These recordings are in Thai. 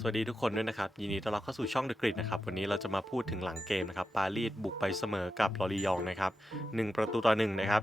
สวัสดีทุกคนด้วยนะครับยินดีต้อนรับเข้าสู่ช่อง The Grid นะครับวันนี้เราจะมาพูดถึงหลังเกมนะครับปารีสบุกไปเสมอกับลอรียองนะครับหนึ่งประตูต่อหนึ่งนะครับ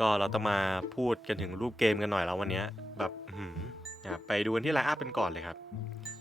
ก็เราต้องมาพูดกันถึงรูปเกมกันหน่อยแล้ววันนี้แบบอื้อหือนะครับไปดูกันที่ไลน์อัพเป็นก่อนเลยครับ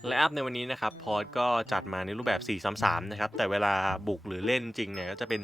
ไลน์อัพในวันนี้นะครับพอดก็จัดมาในรูปแบบ 4-3-3 นะครับ แต่เวลาบุกหรือเล่นจริงเนี่ยก็จะเป็น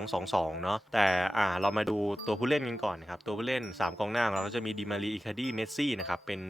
4-2-2-2 เนาะแต่อ่าเรามาดูตัวผู้เล่นกันก่อนนะครับตัวผู้เล่น 3 กองหน้าเราก็จะมีดิมารีอิคาดีเมสซี่นะครับเป็น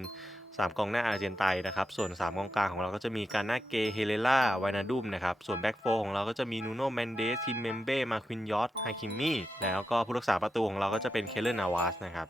3 กองหน้าอาร์เจนไตนะครับ ส่วน 3 กองกลางของเราก็จะมีการนาเกเฮเลล่าวานาดุมนะครับ ส่วนแบ็กโฟของเราก็จะมีนูโนแมนเดสทิมเมมเบ้มาควินยอตไฮคิมมี่แล้วก็ผู้รักษาประตูของเราก็จะเป็นเคเลอร์นาวาสนะครับ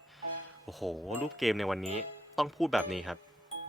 โอ้โห รูปเกมในวันนี้ต้องพูดแบบนี้ครับ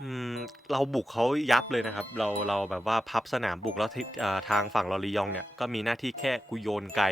อืมเราบุกเขายับเลยนะครับ เราเราแบบว่าพับสนามบุกแล้วทิเอ่อทางฝั่งลอรียองเนี่ยก็มีหน้าที่แค่กูโยนไกล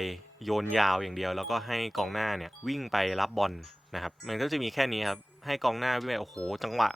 โยนยาวอย่างเดียว แล้วก็ให้กองหน้าเนี่ยวิ่งไปรับบอลนะครับมันก็จะมีแค่นี้ครับให้กองหน้าวิ่งไปโอ้โห จังหวะ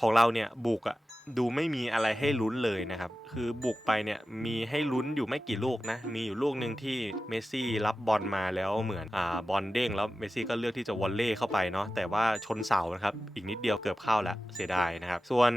ของเราเนี่ยบุกอะดูไม่มีอะไรให้ลุ้นเลยนะครับ คือบุกไปเนี่ยมีให้ลุ้นอยู่ไม่กี่ลูกนะ มีอยู่ลูกหนึ่งที่เมสซี่รับบอลมาแล้วเหมือนอ่าบอลเด้งแล้วเมสซี่ก็เลือกที่จะวอลเล่เข้าไปเนาะ แต่ว่าชนเสานะครับ อีกนิดเดียวเกือบเข้าแล้วเสียดายนะครับ ส่วน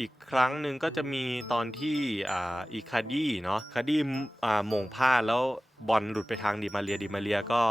อีกครั้งหนึ่งก็จะมีตอนที่อ่าอีคาดี้เนาะ คาดี้อ่าหม่งพลาดแล้วบอลหลุดไปทางดิมาเรียดิมาเรียก็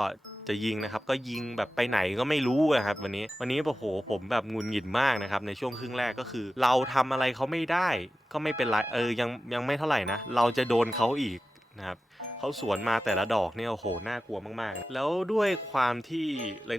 จะยิงนะครับ ก็ยิงแบบไปไหนก็ไม่รู้อะครับวันนี้วันนี้โอ้โหผมแบบงุนหงิดมากนะครับในช่วงครึ่งแรกก็คือ เราทำอะไรเขาไม่ได้ ก็ไม่เป็นไรเออยังยังไม่เท่าไหร่นะเราจะโดนเขาอีกนะครับเขาสวนมาแต่ละดอกเนี่ยโอ้โหน่ากลัวมากๆ แล้วด้วยความที่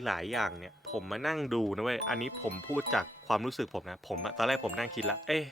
หลาย ๆ อย่างเนี่ย ผมมานั่งดูนะเว้ยอันนี้ผมพูดจากความรู้สึกผมนะผมตอนแรกผมนั่งคิดละเอ๊ะ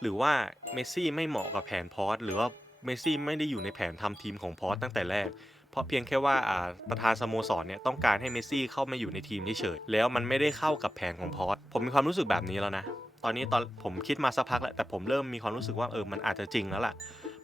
หรือว่าเมสซี่ไม่เหมาะกับแผนพอสหรือว่าเมสซี่ไม่ได้อยู่ในแผนทำทีมของพอสตั้งแต่แรก เพราะเพียงแค่ว่าประธานสโมสรเนี่ยต้องการให้เมสซี่เข้ามาอยู่ในทีมเฉยๆแล้วมันไม่ได้เข้ากับแผนของพอตผมมีความรู้สึกแบบนี้แล้วนะ ตอนนี้ตอนผมคิดมาสักพักแล้วแต่ผมเริ่มมีความรู้สึกว่าเออมันอาจจะจริงแล้วล่ะ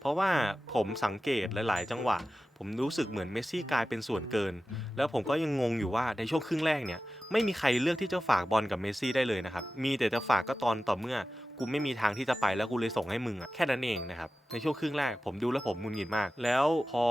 เพราะว่าผมสังเกตหลายๆ จังหวะ ผมรู้สึกเหมือนเมสซี่กลายเป็นส่วนเกิน แล้วผมก็ยังงงอยู่ว่าในช่วงครึ่งแรกเนี่ยไม่มีใครเลือกที่จะฝากบอลกับเมสซี่ได้เลยนะครับ มีแต่จะฝากก็ตอนต่อเมื่อ กูไม่มีทางที่จะไปแล้วกูเลยส่งให้มึงอะแค่นั้นเองนะครับ ในช่วงครึ่งแรกผมดูแล้วผมมุนหงิดมาก แล้วพอ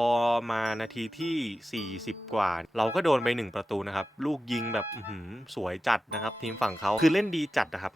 มานาทีที่ 40 กว่า เราก็โดนไปหนึ่งประตูนะครับ ลูกยิงแบบอื้อหือสวยจัดนะครับ ทีมฝั่งเขาคือเล่นดีจัดนะครับ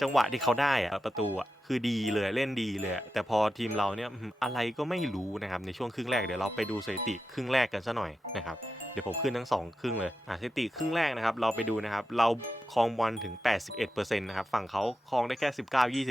จังหวะที่เขาได้อะประตูอะ คือดีเลยเล่นดีเลย แต่พอทีมเราเนี่ยอะไรก็ไม่รู้นะครับในช่วงครึ่งแรกเดี๋ยวเราไปดูสถิติครึ่งแรกกันซะหน่อยนะครับเดี๋ยวผมขึ้นทั้งสองครึ่งเลยอะสถิติครึ่งแรกนะครับเราไปดูนะครับเราครองบอลถึง 81%นะครับฝั่งเขาครองได้แค่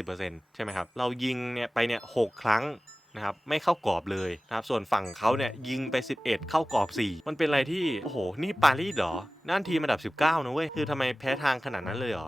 19-20%ใช่ไหมครับเรายิงเนี่ยไปเนี่ยหกครั้งนะครับไม่เข้ากรอบเลยนะครับส่วนฝั่งเขาเนี่ยยิงไป 11 เข้ากรอบ 4 มันเป็นอะไรที่ โอ้โห นี่ปารีสเหรอ นั่นทีมอันดับ 19 นะเว้ย คือทำไมแพ้ทางขนาดนั้นเลยเหรอ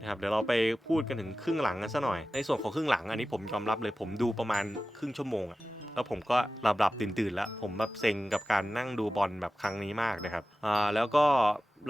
นะครับเดี๋ยวเราไปพูดกันถึงครึ่งหลังกันซะหน่อย ในส่วนของครึ่งหลังอันนี้ผมยอมรับเลยผมดูประมาณครึ่งชั่วโมงอะแล้วผมก็หลับหลับตื่นตื่นๆแล้ว ผมแบบเซ็งกับการนั่งดูบอลแบบครั้งนี้มากนะครับอ่าแล้วก็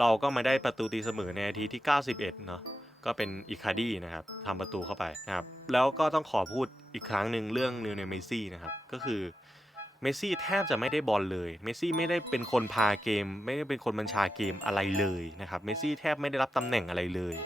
เราก็มาได้ประตูตีเสมอในนาทีที่ 91 เนาะก็เป็นอิคาดี้นะครับทำประตูเข้าไปนะครับ แล้วก็ต้องขอพูดอีกครั้งหนึ่งเรื่องนิวเนลเมซี่นะครับ ก็คือเมซี่แทบจะไม่ได้บอลเลย เมซี่ไม่ได้เป็นคนพาเกม ไม่ได้เป็นคนบัญชาเกมอะไรเลยนะครับ เมซี่แทบไม่ได้รับตำแหน่งอะไรเลย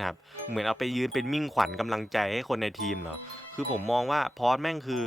นะครับเหมือนเอาไปยืนเป็นมิ่งขวัญกำลังใจให้คนในทีมเหรอคือผมมองว่าพอสแม่งคือ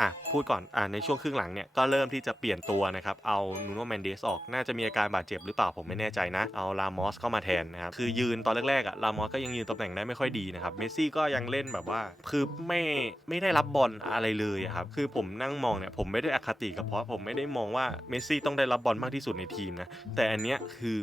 อะพูดก่อนอะในช่วงครึ่งหลังเนี่ยก็เริ่มที่จะเปลี่ยนตัวนะครับเอานูโนแมนเดสออกน่าจะมีอาการบาดเจ็บหรือเปล่าผมไม่แน่ใจนะ เอาลามอสเข้ามาแทนนะครับคือยืนตอนแรกๆอะลามอสก็ยังยืนตำแหน่งได้ไม่ค่อยดีนะครับเมสซี่ก็ยังเล่นแบบว่า คือไม่ไม่ได้รับบอลอะไรเลยครับคือผมนั่งมองเนี่ยผมไม่ได้อคติกับเพราะผมไม่ได้มองว่าเมสซี่ต้องได้รับบอลมากที่สุดในทีมนะแต่อันเนี้ยคือ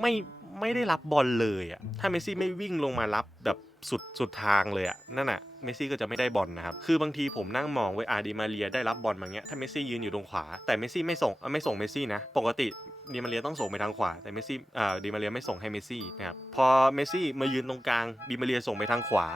ไม่ไม่ได้รับบอลเลยอะถ้าเมสซี่ไม่วิ่งลงมารับแบบสุดสุดทางเลยอะนั่นอะเมสซี่ก็จะไม่ได้บอลนะครับคือบางทีผมนั่งมองไว้อาร์ดิมาเรียได้รับบอลมาเงี้ยถ้าเมสซี่ยืนอยู่ตรงขวา แต่เมสซี่ไม่ส่งไม่ส่งเมสซี่นะปกติดิมาเรียต้องส่งไปทางขวา แต่เมสซี่อ่าดิมาเรียไม่ส่งให้เมสซี่นะครับพอเมสซี่มายืนตรงกลางดิมาเรียส่งไปทางขวา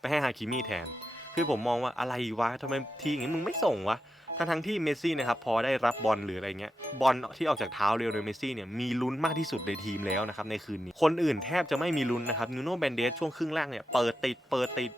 ไปให้ฮาคิมี่แทน คือผมมองว่าอะไรวะทำไมทีอย่างนี้มึงไม่ส่งวะ ทั้งทั้งที่เมสซี่นะครับพอได้รับบอลหรืออะไรเงี้ยบอลที่ออกจากเท้าเรียวโดยเมสซี่เนี่ยมีลุ้นมากที่สุดในทีมแล้วนะครับในคืนนี้คนอื่นแทบจะไม่มีลุ้นนะครับนูโน่แบนเดสช่วงครึ่งแรกเนี่ยเปิดติดเปิดติด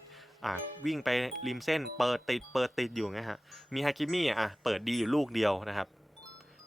อะวิ่งไปริมเส้นเปิดติดเปิดติดอยู่ไงฮะมีฮาคิมี่อะเปิดดีอยู่ลูกเดียวนะครับ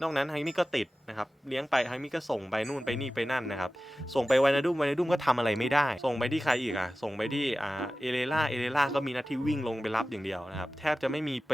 นอกนั้นฮาคิมี่ก็ติดนะครับเลี้ยงไปฮาคิมี่ก็ส่งไปนู่นไปนี่ไปนั่นนะครับส่งไปวานาดุมวานาดุมก็ทำอะไรไม่ได้ ส่งไปที่ใครอีกอะส่งไปที่อ่าเอเลล่าเอเลล่าก็มีหน้าที่วิ่งลงไปรับอย่างเดียวนะครับแทบจะไม่มีไป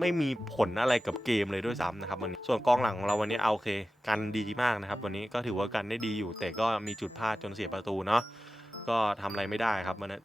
ไม่มีผลอะไรกับเกมเลยด้วยซ้ำนะครับวันนี้ส่วนกองหลังของเราวันนี้เอาโอเค กันดีมากนะครับ วันนี้ก็ถือว่ากันได้ดีอยู่ แต่ก็มีจุดพลาดจนเสียประตูเนาะก็ทำอะไรไม่ได้ครับมันนั้น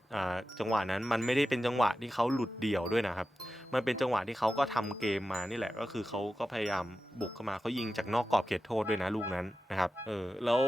จังหวะนั้นมันไม่ได้เป็นจังหวะที่เขาหลุดเดี่ยวด้วยนะครับ มันเป็นจังหวะที่เขาก็ทำเกมมานี่แหละ ก็คือเขาก็พยายามบุกเข้ามาเขายิงจากนอกกรอบเขตโทษด้วยนะลูกนั้นนะครับ เออแล้ว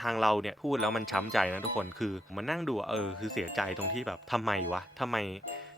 ทางเราเนี่ยพูดแล้วมันช้ำใจนะทุกคนคือมันนั่งดูเออคือเสียใจตรงที่แบบทำไมวะทำไม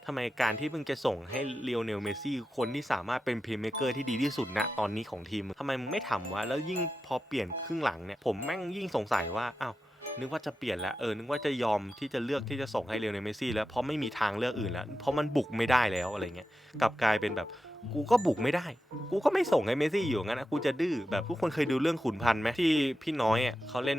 ทำไมการที่มึงจะส่งให้เลียวเนลเมซี่คนที่สามารถเป็นเพลย์เมเกอร์ที่ดีที่สุดณตอนนี้ของทีมทำไมมึงไม่ทำวะแล้วยิ่งพอเปลี่ยนครึ่งหลังเนี่ยผมแม่งยิ่งสงสัยว่าอ้าว นึกว่าจะเปลี่ยนแล้วเออนึกว่าจะยอมที่จะเลือกที่จะส่งให้เรียวเนลเมสซี่แล้วเพราะไม่มีทางเลือกอื่นแล้วเพราะมันบุกไม่ได้แล้วอะไรเงี้ยกลับกลายเป็นแบบกูก็บุกไม่ได้ กูก็ไม่ส่งให้เมสซี่อยู่งั้นนะกูจะดื้อแบบทุกคนเคยดูเรื่องขุนพันธ์ไหมที่พี่น้อยอะเขาเล่น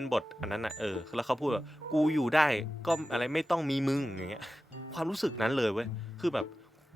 บทอันนั้นอะเออแล้วเขาพูดว่ากูอยู่ได้ก็อะไรไม่ต้องมีมึงอย่างเงี้ยความรู้สึกนั้นเลยเว้ยคือแบบ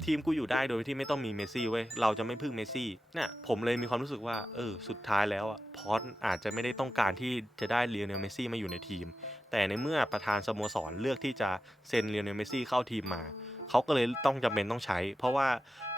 ทีมกูอยู่ได้โดยที่ไม่ต้องมีเมสซี่เว้ยเราจะไม่พึ่งเมสซี่เนี่ยผมเลยมีความรู้สึกว่าเออสุดท้ายแล้วอะพอสอาจจะไม่ได้ต้องการที่จะได้เลียนเนลเมสซี่มาอยู่ในทีม แต่ในเมื่อประธานสโมสรเลือกที่จะเซ็นเลียนเนลเมสซี่เข้าทีมมาเขาก็เลยต้องจำเป็นต้องใช้ เพราะว่า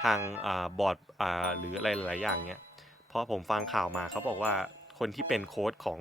ทางอาบอร์ดอ่าหรืออะไรหลายอย่างเนี้ยเพราะผมฟังข่าวมาเขาบอกว่าคนที่เป็นโค้ชของ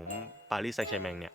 ปารีสแซงต์แชร์แมงเนี่ย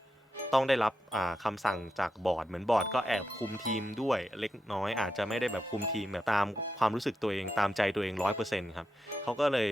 ต้องได้รับอ่าคำสั่งจากบอร์ด เหมือนบอร์ดก็แอบคุมทีมด้วยเล็กน้อยอาจจะไม่ได้แบบคุมทีมแบบตามความรู้สึกตัวเองตามใจตัวเองร้อยเปอร์เซ็นต์ครับเขาก็เลย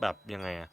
แบบยังไงอะ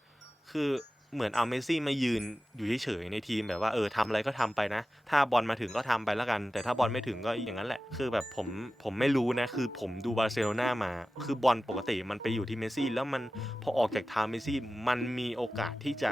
คือ เหมือนเอาเมซี่มายืนอยู่เฉยๆในทีมแบบว่าเออทำอะไรก็ทำไปนะ ถ้าบอลมาถึงก็ทำไปแล้วกัน แต่ถ้าบอลไม่ถึงก็อย่างนั้นแหละ คือแบบผมผมไม่รู้นะ คือผมดูบาร์เซโลนามา คือบอลปกติมันไปอยู่ที่เมสซี่ แล้วมันพอออกจากทางเมสซี่ มันมีโอกาสที่จะ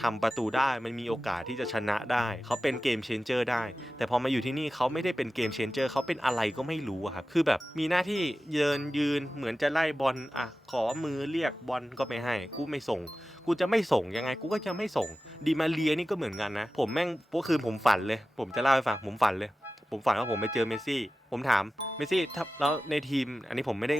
ทำประตูได้ มันมีโอกาสที่จะชนะได้ เขาเป็นเกมเชนเจอร์ได้ แต่พอมาอยู่ที่นี่เขาไม่ได้เป็นเกมเชนเจอร์เขาเป็นอะไรก็ไม่รู้อะครับ คือแบบมีหน้าที่เยินยืนเหมือนจะไล่บอลอะขอมือเรียกบอลก็ไม่ให้ กูไม่ส่ง กูจะไม่ส่งยังไงกูก็จะไม่ส่ง ดีมาเรียนี่ก็เหมือนกันนะ ผมแม่งเมื่อคืนผมฝันเลย ผมจะเล่าให้ฟังผมฝันเลย ผมฝันว่าผมไปเจอเมสซี่ ผมถามเมสซี่ถ้าแล้วในทีม อันนี้ผมไม่ได้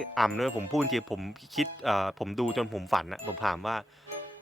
อ่ำด้วยผมพูดจริงผมคิดเอ่อผมดูจนผมฝันนะผมถามว่า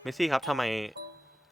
เมสซี่ครับทำไม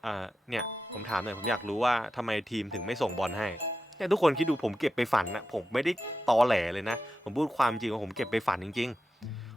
เอ่อเนี่ยผมถามหน่อยผมอยากรู้ว่าทำไมทีมถึงไม่ส่งบอลให้เนี่ยทุกคนคิดดูผมเก็บไปฝันนะผมไม่ได้ตอแหลเลยนะ ผมพูดความจริงว่าผมเก็บไปฝันจริง ๆ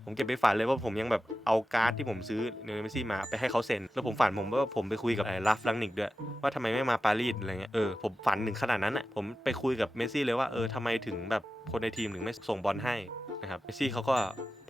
ผมเก็บไปฝันเลยว่าผมยังแบบเอาการ์ดที่ผมซื้อเนลเมซี่มาไปให้เขาเซ็น แล้วผมฝันผมว่าผมไปคุยกับไอ้ลัฟลังนิกด้วย ว่าทำไมไม่มาปารีสอะไรเงี้ยเออผมฝันถึงขนาดนั้นอะผมไปคุยกับเมซี่เลยว่าเออทำไมถึงแบบคนในทีมถึงไม่ส่งบอลให้นะครับเมซี่เขาก็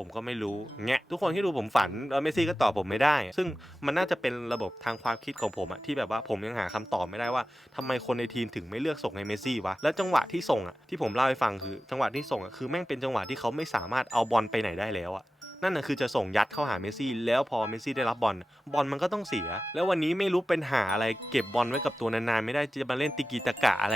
ผมก็ไม่รู้เงี้ยทุกคนที่ดูผมฝันแล้วเมซี่ก็ตอบผมไม่ได้ ซึ่งมันน่าจะเป็นระบบทางความคิดของผมอะที่แบบว่าผมยังหาคำตอบไม่ได้ว่าทำไมคนในทีมถึงไม่เลือกส่งให้เมซี่วะแล้วจังหวะที่ส่งอะที่ผมเล่าให้ฟังคือ จังหวะที่ส่งอะคือแม่งเป็นจังหวะที่เขาไม่สามารถเอาบอลไปไหนได้แล้วอะนั่นน่ะคือจะส่งยัดเข้าหาเมซี่แล้วพอเมซี่ได้รับบอลบอลมันก็ต้องเสีย แล้ววันนี้ไม่รู้เป็นหาอะไรเก็บบอลไว้กับตัวนานๆไม่ได้จะมาเล่นติกีตะกะอะไร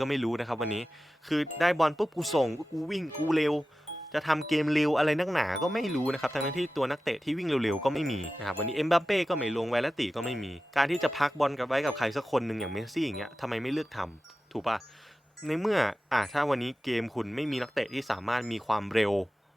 ก็ไม่รู้นะครับวันนี้ คือได้บอลปุ๊บกูส่งกูวิ่งกูเร็ว จะทำเกมเร็วอะไรนักหนาก็ไม่รู้นะครับ ทั้งที่ตัวนักเตะที่วิ่งเร็วๆก็ไม่มีนะครับวันนี้เอ็มบัปเป้ก็ไม่ลงไวลติก็ไม่มี การที่จะพักบอลกับไว้กับใครสักคนหนึ่งอย่างเมสซี่อย่างเงี้ยทำไมไม่เลือกทำถูกปะในเมื่ออะถ้าวันนี้เกมคุณไม่มีนักเตะที่สามารถมีความเร็ว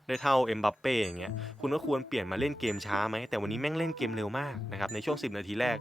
ได้เท่าเอ็มบัปเป้อย่างเงี้ย คุณก็ควรเปลี่ยนมาเล่นเกมช้าไหม แต่วันนี้แม่งเล่นเกมเร็วมากนะครับ ในช่วง 10 นาทีแรก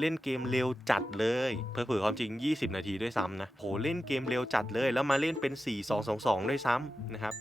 เล่นเกมเร็วจัดเลยเผื่อความจริง 20 นาทีด้วยซ้ำนะ โห เล่นเกมเร็วจัดเลย แล้วมาเล่นเป็น 4-2-2-2 ด้วยซ้ำนะครับ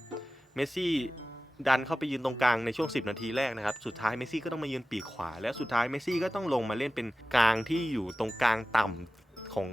เมสซี่ดันเข้าไปยืนตรงกลางในช่วง 10 นาทีแรกนะครับ สุดท้ายเมสซี่ก็ต้องมายืนปีกขวา แล้วสุดท้ายเมสซี่ก็ต้องลงมาเล่นเป็นกลางที่อยู่ตรงกลางต่ำของ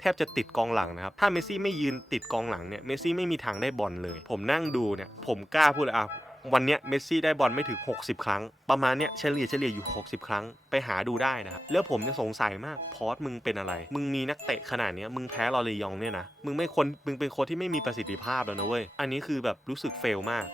แทบจะติดกองหลังนะครับ ถ้าเมสซี่ไม่ยืนติดกองหลังเนี่ย เมสซี่ไม่มีทางได้บอลเลย ผมนั่งดูเนี่ย ผมกล้าพูดเลยอะ วันเนี้ยเมสซี่ได้บอลไม่ถึง 60 ครั้ง ประมาณเนี้ยเฉลี่ยเฉลี่ยอยู่ 60 ครั้งไปหาดูได้นะครับ แล้วผมจะสงสัยมากพอสมึงเป็นอะไร มึงมีนักเตะขนาดเนี้ยมึงแพ้ลอรียองเนี่ยนะมึงไม่คนมึงเป็นคนที่ไม่มีประสิทธิภาพแล้วนะเว้ยอันนี้คือแบบรู้สึกเฟลมาก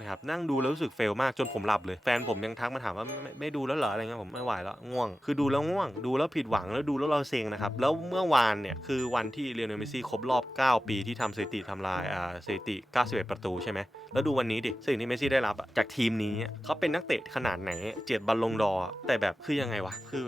นะครับนั่งดูแล้วรู้สึกเฟลมากจนผมหลับเลย แฟนผมยังทักมาถามว่าไม่ไม่ดูแล้วเหรออะไรเงี้ยผมไม่ไหวแล้วง่วง คือดูแล้วง่วง ดูแล้วผิดหวังแล้วดูแล้วเราเซ็งนะครับ แล้วเมื่อวานเนี่ยคือวันที่เรียนเมซี่ครบรอบ 9 ปีที่ทำสถิติทำลายอ่าสถิติ 91 ประตูใช่ไหมแล้วดูวันนี้ดิสิ่งที่เมซี่ได้รับจากทีมนี้เขาเป็นนักเตะขนาดไหนเจ็ดบัลลงดอแต่แบบคือยังไงวะคือ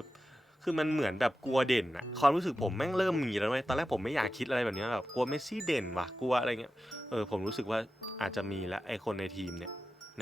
คือมันเหมือนแบบกลัวเด่นอะความรู้สึกผมแม่งเริ่มมีแล้วเว้ยตอนแรกผมไม่อยากคิดอะไรแบบนี้แบบกลัวเมสซี่เด่นว่ะกลัวอะไรเงี้ย ออผมรู้สึกว่าอาจจะมีแล้วไอคนในทีมเนี่ย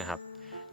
นะครับ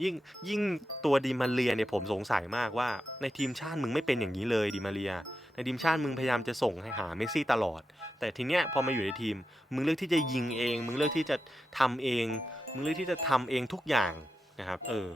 ยิ่งยิ่งตัวดิมาเรียเนี่ยผมสงสัยมากว่าในทีมชาติมึงไม่เป็นอย่างนี้เลยดิมาเรีย ในทีมชาติมึงพยายามจะส่งให้หาเมสซี่ตลอด แต่ทีเนี้ยพอมาอยู่ในทีม มึงเลือกที่จะยิงเอง มึงเลือกที่จะทำเอง มึงเลือกที่จะทำเองทุกอย่างนะครับเออ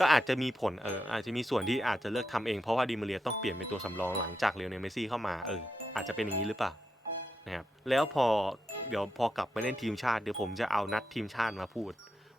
ก็อาจจะมีผลเอออาจจะมีส่วนที่อาจจะเลือกทำเองเพราะว่าดิมาเรียต้องเปลี่ยนเป็นตัวสำรองหลังจากเลโอเนเมซี่เข้ามาเอออาจจะเป็นอย่างนี้หรือเปล่านะครับแล้วพอ เดี๋ยวพอกลับมาเล่นทีมชาติเดี๋ยวผมจะเอานัดทีมชาติมาพูด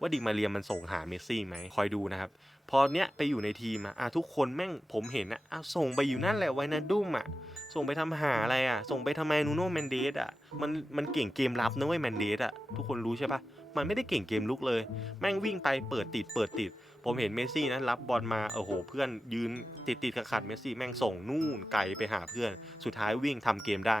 ว่าดิมาเรียมันส่งหาเมสซี่ไหมคอยดูนะครับ พอเนี้ยไปอยู่ในทีมอะอะทุกคนแม่งผมเห็นอะอะส่งไปอยู่นั่นแหละไวนาดุมอะส่งไปทำหาอะไรอะส่งไปทำไมนูโน่แมนเดสอะมันมันเก่งเกมรับนะเว้ยแมนเดสอะทุกคนรู้ใช่ปะมันไม่ได้เก่งเกมลุกเลย แม่งวิ่งไปเปิดติดเปิดติด ผมเห็นเมสซี่นะรับบอลมาโอ้โห เพื่อนยืนติดติดขัดขัดเมสซี่แม่งส่งนู่นไกลไปหาเพื่อน สุดท้ายวิ่งทำเกมได้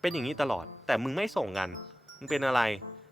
เป็นอย่างนี้ตลอด แต่มึงไม่ส่งกัน มึงเป็นอะไร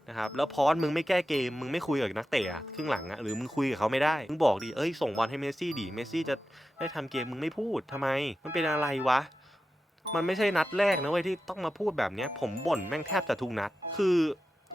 นะครับ แล้วพอสมึงไม่แก้เกม มึงไม่คุยกับนักเตะครึ่งหลังอะหรือมึงคุยกับเขาไม่ได้ มึงบอกดิ เอ้ย ส่งบอลให้เมสซี่ดิ เมสซี่จะได้ทำเกม มึงไม่พูดทำไม มันเป็นอะไรวะ มันไม่ใช่นัดแรกนะเว้ยที่ต้องมาพูดแบบเนี้ย ผมบ่นแม่งแทบจะทุกนัด คือ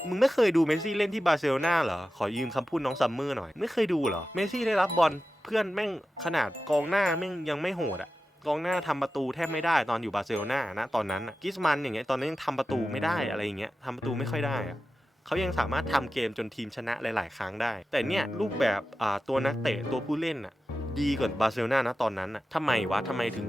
มึงไม่เคยดูเมสซี่เล่นที่บาร์เซโลนาเหรอ ขอยืมคำพูดน้องซัมเมอร์หน่อย ไม่เคยดูเหรอ เมสซี่ได้รับบอลเพื่อนแม่งขนาดกองหน้าแม่งยังไม่โหดอะ กองหน้าทำประตูแทบไม่ได้ตอนอยู่บาร์เซโลนานะตอนนั้นน่ะกิสมันอย่างเงี้ยตอนนั้นยังทำประตูไม่ได้อะไรอย่างเงี้ยทำประตูไม่ค่อยได้อะเขายังสามารถทำเกมจนทีมชนะหลาย ๆ ครั้งได้ แต่เนี่ยรูปแบบอ่าตัวนักเตะตัวผู้เล่นน่ะดีกว่าบาร์เซโลนานะตอนนั้นน่ะทำไมวะทำไมถึง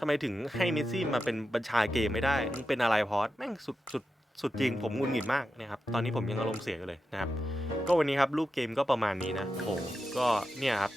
ทำไมถึงให้เมสซี่มาเป็นบัญชาเกมไม่ได้มึงเป็นอะไรพอสแม่งสุดสุดสุดจริงผมงุนหงิดมากนะครับ ตอนนี้ผมยังอารมณ์เสียอยู่เลยนะครับ ก็วันนี้ครับรูปเกมก็ประมาณนี้นะโอ้โหก็เนี่ยครับ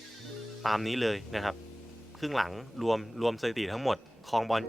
ตามนี้เลยนะครับ ครึ่งหลังรวมรวมสถิติทั้งหมดครองบอล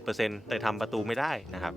77%แต่ทำประตูไม่ได้นะครับ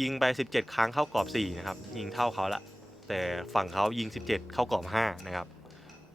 ยิงไป 17 ครั้งเข้ากรอบ4นะครับยิงเท่าเขาละ แต่ฝั่งเขายิง 17 เข้ากรอบ5นะครับ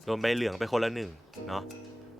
โดนใบเหลืองไปคนละหนึ่งเนาะ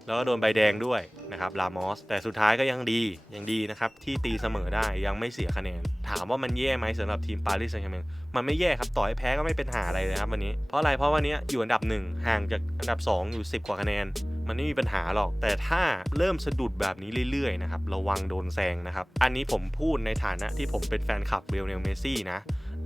แล้วก็โดนใบแดงด้วยนะครับลามอสแต่สุดท้ายก็ยังดียังดีนะครับที่ตีเสมอได้ยังไม่เสียคะแนน ถามว่ามันแย่ไหมสำหรับทีมปารีสแซงต์แชร์แมงมันไม่แย่ครับต่อให้แพ้ก็ไม่เป็นหาอะไรเลยครับวันนี้เพราะอะไรเพราะวันนี้อยู่อันดับ 1 ห่างจากอันดับ 2 อยู่ 10 กว่าคะแนน มันไม่มีปัญหาหรอก แต่ถ้าเริ่มสะดุดแบบนี้เรื่อยๆนะครับระวังโดนแซงนะครับ อันนี้ผมพูดในฐานะที่ผมเป็นแฟนคลับเบลเนลเมสซี่นะ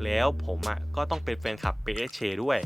แล้วผมอะก็ต้องเป็นแฟนคลับเปเชด้วย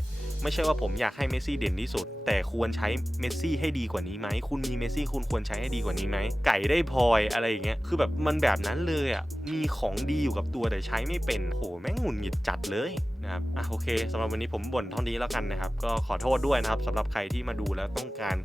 ไม่ใช่ว่าผมอยากให้เมสซี่เด่นที่สุด แต่ควรใช้เมสซี่ให้ดีกว่านี้ไหม คุณมีเมสซี่คุณควรใช้ให้ดีกว่านี้ไหม ไก่ได้พลอยอะไรอย่างเงี้ย คือแบบมันแบบนั้นเลยอะ มีของดีอยู่กับตัวแต่ใช้ไม่เป็น โหแม่งหงุดหงิดจัดเลยนะครับ อะโอเคสำหรับวันนี้ผมบ่นเท่านี้แล้วกันนะครับ ก็ขอโทษด้วยนะครับสำหรับใครที่มาดูแล้วต้องการ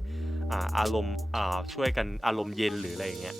อาอารมณ์ช่วยกันอารมณ์เย็นหรืออะไรอย่างเงี้ย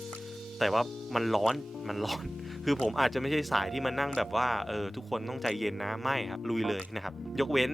แต่ว่ามันร้อนมันร้อน คือผมอาจจะไม่ใช่สายที่มานั่งแบบว่าเออทุกคนต้องใจเย็นนะไม่ครับลุยเลยนะครับ ยกเว้น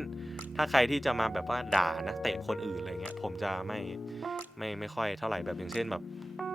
ถ้าใครที่จะมาแบบว่าด่านะเตะคนอื่นอะไรเงี้ยผมจะไม่ไม่ไม่ค่อยเท่าไหร่แบบอย่างเช่นแบบ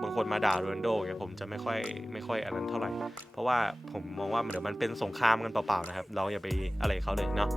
บางคนมาด่าโรนโดเงี้ยผมจะไม่ค่อยไม่ค่อยอันนั้นเท่าไหร่ เพราะว่าผมมองว่าเดี๋ยวมันเป็นสงครามกันเปล่าๆนะครับ เราอย่าไปอะไรเขาเลยเนาะ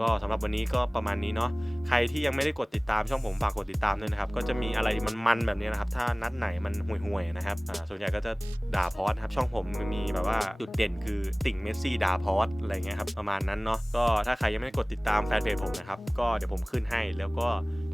ก็สำหรับวันนี้ก็ประมาณนี้เนาะใครที่ยังไม่ได้กดติดตามช่องผมฝากกดติดตามด้วยนะครับ ก็จะมีอะไรมันๆแบบนี้นะครับ ถ้านัดไหนมันห่วยๆนะครับอ่าส่วนใหญ่ก็จะด่าพอสครับช่องผมมันมีแบบว่าจุดเด่นคือติ่งเมสซี่ด่าพอสอะไรเงี้ยครับประมาณนั้นเนาะก็ถ้าใครยังไม่ได้กดติดตามแฟนเพจผมนะครับก็เดี๋ยวผมขึ้นให้แล้วก็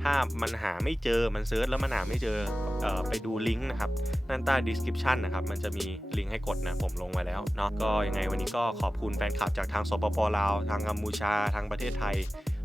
ถ้ามันหาไม่เจอมันเซิร์ชแล้วมันหาไม่เจอเออไปดูลิงก์นะครับด้านใต้ description นะครับมันจะมีลิงก์ให้กดนะผมลงไว้แล้วเนาะก็ยังไงวันนี้ก็ขอบคุณแฟนคลับจากทางสปปลาว ทางกัมพูชาทางประเทศไทย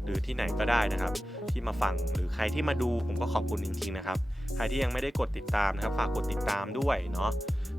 หรือที่ไหนก็ได้นะครับ ที่มาฟังหรือใครที่มาดูผมก็ขอบคุณจริงๆนะครับใครที่ยังไม่ได้กดติดตามนะครับฝากกดติดตามด้วยเนาะ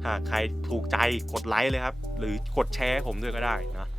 ถ้าใครถูกใจกดไลค์เลยครับ หรือกดแชร์ให้ผมด้วยก็ได้นะ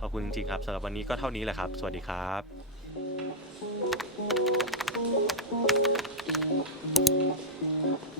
ขอบคุณจริงๆครับสำหรับวันนี้ก็เท่านี้แหละครับ สวัสดีครับ Thank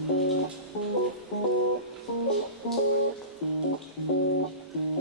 you.